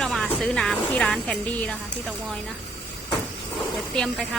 เรามาซื้อน้ำที่ร้านแคนดี้นะคะ ที่ตะวอยนะ เดี๋ยวเตรียมไปท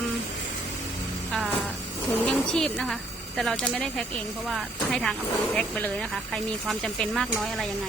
ำถุงยังชีพนะคะ แต่เราจะไม่ได้แพ็คเองเพราะว่าให้ทางอำเภอแพ็คไปเลยนะคะ ใครมีความจำเป็นมากน้อยอะไรยังไง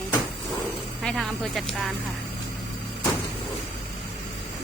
ให้ทางอำเภอจัดการค่ะ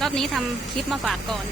รอบนี้ทำคลิปมาฝากก่อน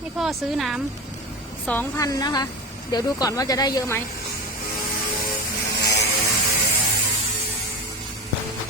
ให้พ่อซื้อน้ำสองพันนะคะ เดี๋ยวดูก่อนว่าจะได้เยอะไหม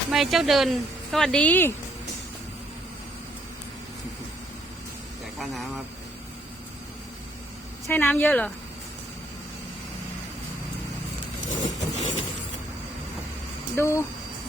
ไม่เจ้าเดิน สวัสดีจ่ายค่าน้ำครับ ใช้น้ำเยอะเหรอดู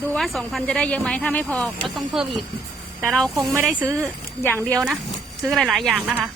ดูว่าสองพันจะได้เยอะไหมถ้าไม่พอก็ต้องเพิ่มอีก แต่เราคงไม่ได้ซื้ออย่างเดียวนะ ซื้อหลาย ๆ อย่างนะคะ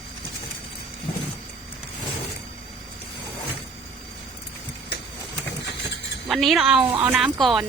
วันนี้เราเอาเอาน้ำก่อน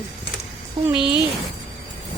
พรุ่งนี้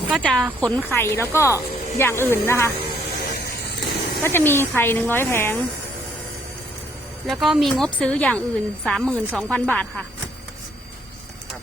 ก็จะขนไข่แล้วก็อย่างอื่นนะคะ ก็จะมีไข่หนึ่งร้อยแผง แล้วก็มีงบซื้ออย่างอื่นสามหมื่นสองพันบาทค่ะครับ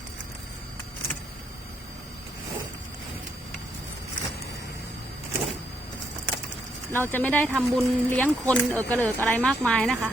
เราจะไม่ได้ทำบุญเลี้ยงคนเออกระเลิกอะไรมากมายนะคะ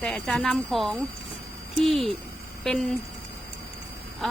แต่จะนำของที่เป็นเ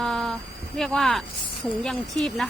เรียกว่าถุงยังชีพนะ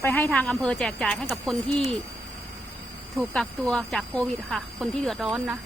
ไปให้ทางอำเภอแจกจ่ายให้กับคนที่ถูกกักตัวจากโควิดค่ะ คนที่เดือดร้อนนะ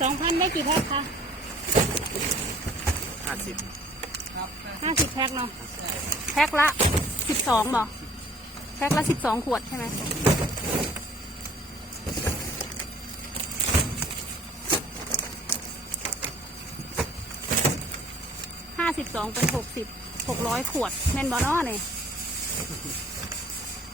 สองพันได้กี่แพ็คคะห้าสิบ ห้าสิบแพ็คเนาะแพ็คละสิบสองบอกแพ็คละสิบสองขวดใช่ไหมห้าสิบสองเป็นหกสิบหกร้อยขวดแม่นบอนาะเนี่ย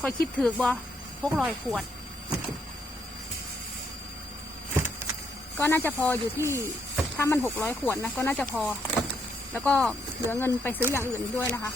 คอยคิดถือบอหกร้อยขวด ก็น่าจะพออยู่ที่ถ้ามันหกร้อยขวดนะก็น่าจะพอ แล้วก็เหลือเงินไปซื้ออย่างอื่นด้วยนะคะ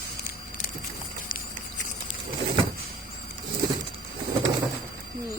นี่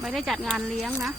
ไม่ได้จัดงานเลี้ยงนะ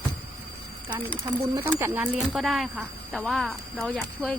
การทำบุญไม่ต้องจัดงานเลี้ยงก็ได้ค่ะ แต่ว่าเราอยากช่วย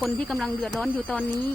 คนที่กำลังเดือดร้อนอยู่ตอนนี้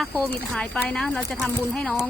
ถ้าโควิดหายไปนะ เราจะทำบุญให้น้อง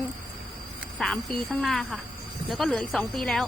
สามปีข้างหน้าค่ะ แล้วก็เหลืออีกสองปีแล้ว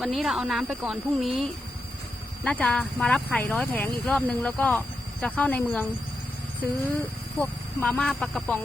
วันนี้เราเอาน้ำไปก่อนพรุ่งนี้ น่าจะมารับไข่ร้อยแผงอีกรอบนึง แล้วก็จะเข้าในเมือง ซื้อพวกมาม่าปลากระป๋อง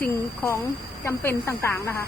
สิ่งของจำเป็นต่างๆนะคะ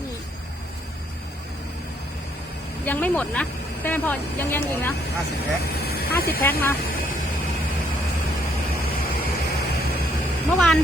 นี่ ยังไม่หมดนะใช่ไหมพอยังยังอีกนะห้าสิบแพ็คห้าสิบแพ็คนะเมื่อวาน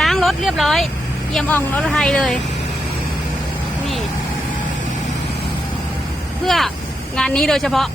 ล้างรถเรียบร้อยเยี่ยมอ่องรถไทยเลย นี่ เพื่องานนี้โดยเฉพาะ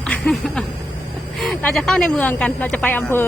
เราจะเข้าในเมืองกัน เราจะไปอำเภอ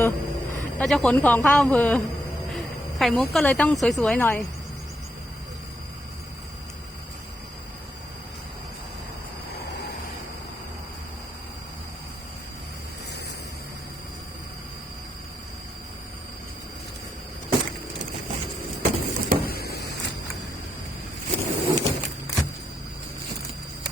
เราจะขนของเข้าอำเภอ ไข่มุกก็เลยต้องสวยๆหน่อย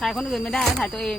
ถ่ายคนอื่นไม่ได้ถ่ายตัวเอง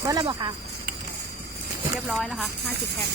เบิร์ดแล้วบอกค่ะ เร้อยนะคะห้าสิบแพ็ค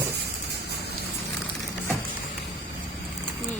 นี่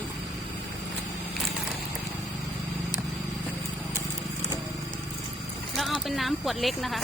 แล้ว เอาเป็นน้ำขวดเล็กนะคะ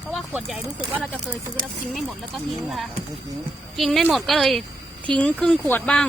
เพราะว่าขวดใหญ่รู้สึกว่าเราจะเคยซื้อแล้วกินไม่หมดแล้วก็ทิ้งนะคะกินไม่หมดก็เลยทิ้งครึ่งขวดบ้าง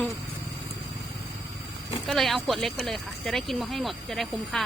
ก็เลยเอาขวดเล็กไปเลยค่ะ จะได้กินมาให้หมด จะได้คุ้มค่า